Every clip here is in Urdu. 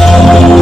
Dios.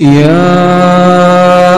يا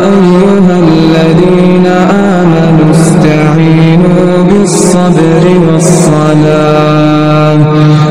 أيها الذين آمنوا استعينوا بالصبر والصلاة.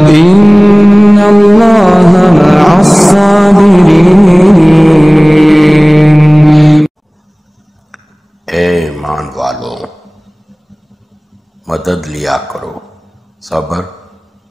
إن الله مع الصابرين. اے ایمان والو، مدد لیا کرو، صبر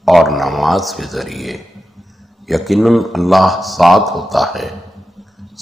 اور نماز کے ذریعے. یقیناً اللہ ساتھ ہوتا ہے۔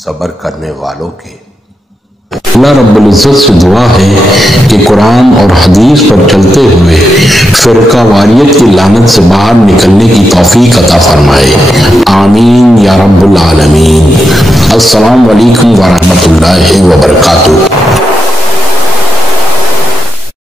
صبر کرنے والوں کے۔ اللہ رب العزت سے دعا ہے کہ قرآن اور حدیث پر چلتے ہوئے فرقہ واریت کی لانت سے باہر نکلنے کی توفیق عطا فرمائے۔ آمین یا رب العالمین۔ السلام علیکم ورحمۃ اللہ وبرکاتہ۔